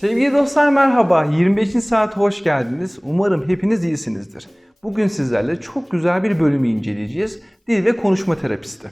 Sevgili dostlar merhaba. 25. saat hoş geldiniz. Umarım hepiniz iyisinizdir. Bugün sizlerle çok güzel bir bölümü inceleyeceğiz. Dil ve konuşma terapisti.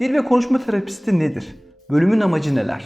Dil ve konuşma terapisti nedir? Bölümün amacı neler?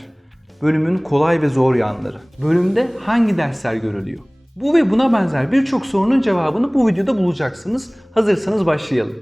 Bölümün kolay ve zor yanları. Bölümde hangi dersler görülüyor? Bu ve buna benzer birçok sorunun cevabını bu videoda bulacaksınız. Hazırsanız başlayalım.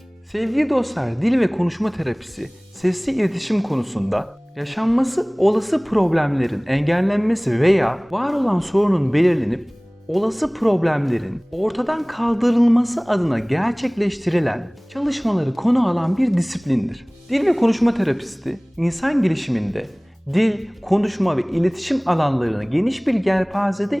Sevgili dostlar, dil ve konuşma terapisi sesli iletişim konusunda yaşanması olası problemlerin engellenmesi veya var olan sorunun belirlenip olası problemlerin ortadan kaldırılması adına gerçekleştirilen çalışmaları konu alan bir disiplindir. Dil ve konuşma terapisti insan gelişiminde dil, konuşma ve iletişim alanlarını geniş bir yelpazede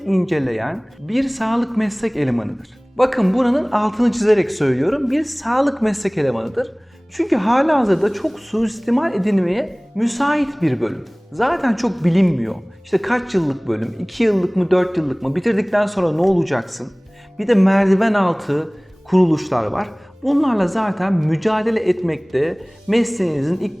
inceleyen bir sağlık meslek elemanıdır. Bakın buranın altını çizerek söylüyorum bir sağlık meslek elemanıdır. Çünkü hala hazırda çok suistimal edilmeye müsait bir bölüm. Zaten çok bilinmiyor. İşte kaç yıllık bölüm, 2 yıllık mı, 4 yıllık mı, bitirdikten sonra ne olacaksın? Bir de merdiven altı kuruluşlar var. Bunlarla zaten mücadele etmekte mesleğinizin ilk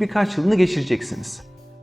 birkaç yılını geçireceksiniz.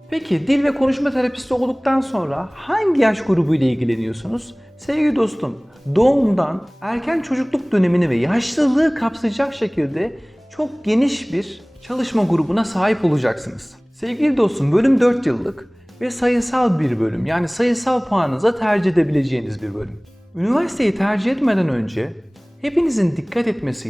Peki dil ve konuşma terapisti olduktan sonra hangi yaş grubu ile ilgileniyorsunuz? Sevgili dostum, doğumdan erken çocukluk dönemini ve yaşlılığı kapsayacak şekilde çok geniş bir çalışma grubuna sahip olacaksınız. Sevgili dostum, bölüm 4 yıllık ve sayısal bir bölüm. Yani sayısal puanınıza tercih edebileceğiniz bir bölüm. Üniversiteyi tercih etmeden önce hepinizin dikkat etmesi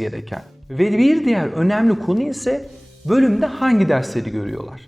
gereken ve bir diğer önemli konu ise bölümde hangi dersleri görüyorlar.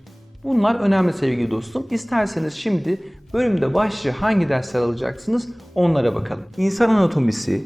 Bunlar önemli sevgili dostum. İsterseniz şimdi bölümde başlıca hangi dersler alacaksınız onlara bakalım. İnsan anatomisi,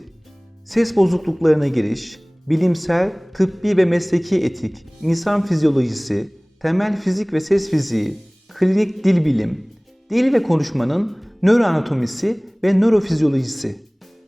ses bozukluklarına giriş, bilimsel, tıbbi ve mesleki etik, insan fizyolojisi, temel fizik ve ses fiziği, klinik dil bilim, dil ve konuşmanın nöroanatomisi ve nörofizyolojisi,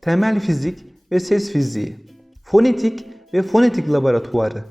temel fizik ve ses fiziği, fonetik ve fonetik laboratuvarı,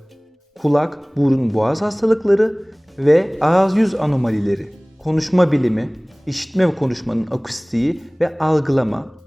kulak, burun, boğaz hastalıkları ve ağız yüz anomalileri, konuşma bilimi, işitme ve konuşmanın akustiği ve algılama,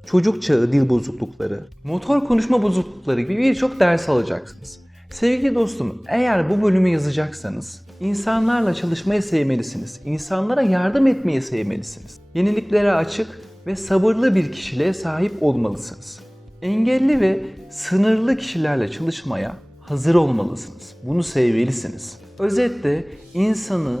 çocuk çağı dil bozuklukları, motor konuşma bozuklukları gibi birçok ders alacaksınız. Sevgili dostum, eğer bu bölümü yazacaksanız insanlarla çalışmayı sevmelisiniz. İnsanlara yardım etmeyi sevmelisiniz. Yeniliklere açık ve sabırlı bir kişiliğe sahip olmalısınız. Engelli ve sınırlı kişilerle çalışmaya hazır olmalısınız. Bunu sevmelisiniz. Özetle insanı,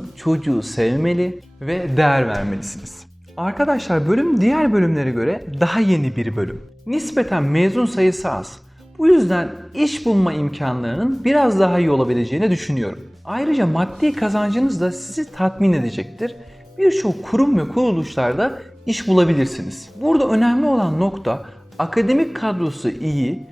çocuğu sevmeli ve değer vermelisiniz. Arkadaşlar bölüm diğer bölümlere göre daha yeni bir bölüm. Nispeten mezun sayısı az. Bu yüzden iş bulma imkanlarının biraz daha iyi olabileceğini düşünüyorum. Ayrıca maddi kazancınız da sizi tatmin edecektir. Birçok kurum ve kuruluşlarda iş bulabilirsiniz. Burada önemli olan nokta akademik kadrosu iyi,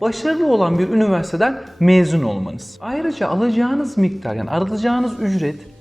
başarılı olan bir üniversiteden mezun olmanız. Ayrıca alacağınız miktar yani alacağınız ücret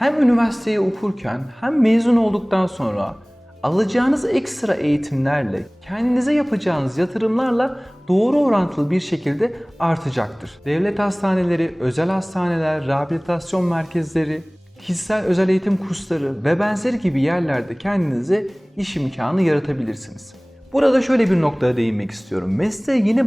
hem üniversiteyi okurken hem mezun olduktan sonra alacağınız ekstra eğitimlerle, kendinize yapacağınız yatırımlarla doğru orantılı bir şekilde artacaktır. Devlet hastaneleri, özel hastaneler, rehabilitasyon merkezleri, kişisel özel eğitim kursları ve benzeri gibi yerlerde kendinize iş imkanı yaratabilirsiniz. Burada şöyle bir noktaya değinmek istiyorum. Mesleğe yeni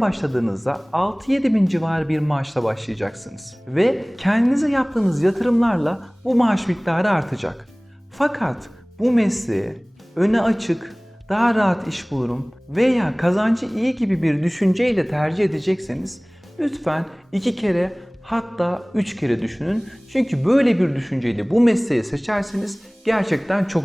başladığınızda 6-7 bin civarı bir maaşla başlayacaksınız. Ve kendinize yaptığınız yatırımlarla bu maaş miktarı artacak. Fakat bu mesleğe öne açık, daha rahat iş bulurum veya kazancı iyi gibi bir düşünceyle tercih edecekseniz lütfen iki kere hatta üç kere düşünün. Çünkü böyle bir düşünceyle bu mesleği seçerseniz gerçekten çok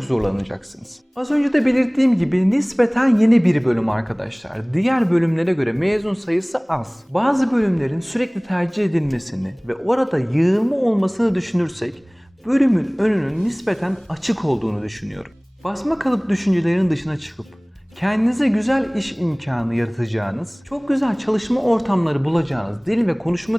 zorlanacaksınız. Az önce de belirttiğim gibi nispeten yeni bir bölüm arkadaşlar. Diğer bölümlere göre mezun sayısı az. Bazı bölümlerin sürekli tercih edilmesini ve orada yığılma olmasını düşünürsek bölümün önünün nispeten açık olduğunu düşünüyorum. Basma kalıp düşüncelerin dışına çıkıp kendinize güzel iş imkanı yaratacağınız, çok güzel çalışma ortamları bulacağınız dil ve konuşma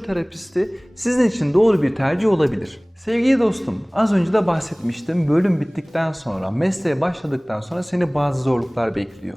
terapisti sizin için doğru bir tercih olabilir. Sevgili dostum, az önce de bahsetmiştim. Bölüm bittikten sonra, mesleğe başladıktan sonra seni bazı zorluklar bekliyor.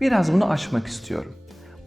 Biraz bunu aşmak istiyorum.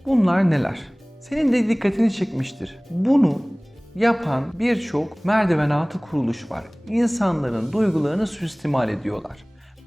Bunlar neler? Senin de dikkatini çekmiştir. Bunu yapan birçok merdiven altı kuruluş var. İnsanların duygularını suistimal ediyorlar.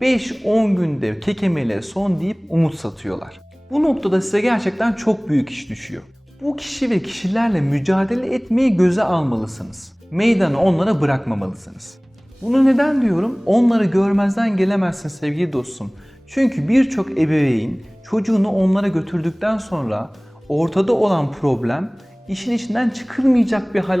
5-10 günde kekemele son deyip umut satıyorlar. Bu noktada size gerçekten çok büyük iş düşüyor. Bu kişi ve kişilerle mücadele etmeyi göze almalısınız. meydanı onlara bırakmamalısınız. Bunu neden diyorum? Onları görmezden gelemezsin sevgili dostum. Çünkü birçok ebeveyn çocuğunu onlara götürdükten sonra ortada olan problem işin içinden çıkılmayacak bir hal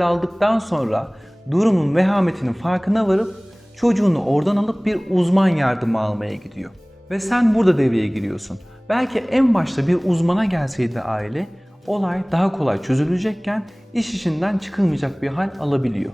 aldıktan sonra durumun vehametinin farkına varıp çocuğunu oradan alıp bir uzman yardımı almaya gidiyor. Ve sen burada devreye giriyorsun. Belki en başta bir uzmana gelseydi aile olay daha kolay çözülecekken iş işinden çıkılmayacak bir hal alabiliyor.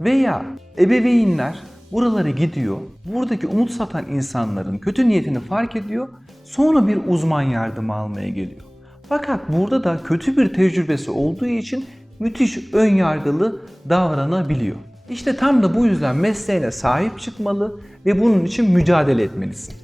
Veya ebeveynler buralara gidiyor, buradaki umut satan insanların kötü niyetini fark ediyor, sonra bir uzman yardımı almaya geliyor. Fakat burada da kötü bir tecrübesi olduğu için müthiş ön yargılı davranabiliyor. İşte tam da bu yüzden mesleğine sahip çıkmalı ve bunun için mücadele etmelisin.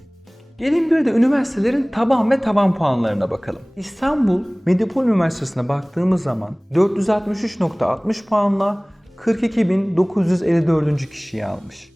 Gelin bir de üniversitelerin taban ve taban puanlarına bakalım. İstanbul Medipol Üniversitesi'ne baktığımız zaman 463.60 puanla 42.954. kişiyi almış.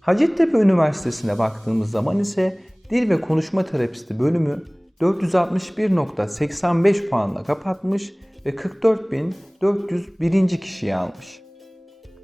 Hacettepe Üniversitesi'ne baktığımız zaman ise Dil ve Konuşma Terapisti bölümü 461.85 puanla kapatmış ve 44.401. kişiyi almış.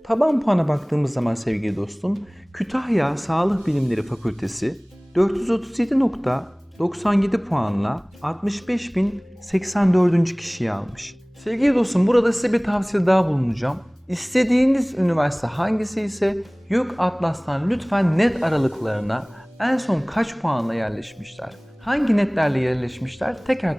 Taban puana baktığımız zaman sevgili dostum, Kütahya Sağlık Bilimleri Fakültesi 437.97 puanla 65.084. kişiyi almış. Sevgili dostum burada size bir tavsiye daha bulunacağım. İstediğiniz üniversite hangisi ise YÖK Atlas'tan lütfen net aralıklarına en son kaç puanla yerleşmişler, hangi netlerle yerleşmişler teker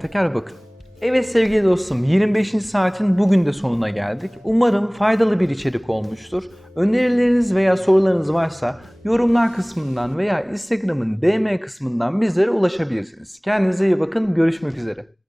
teker bakın. Evet sevgili dostum 25. saatin bugün de sonuna geldik. Umarım faydalı bir içerik olmuştur. Önerileriniz veya sorularınız varsa yorumlar kısmından veya Instagram'ın DM kısmından bizlere ulaşabilirsiniz. Kendinize iyi bakın. Görüşmek üzere.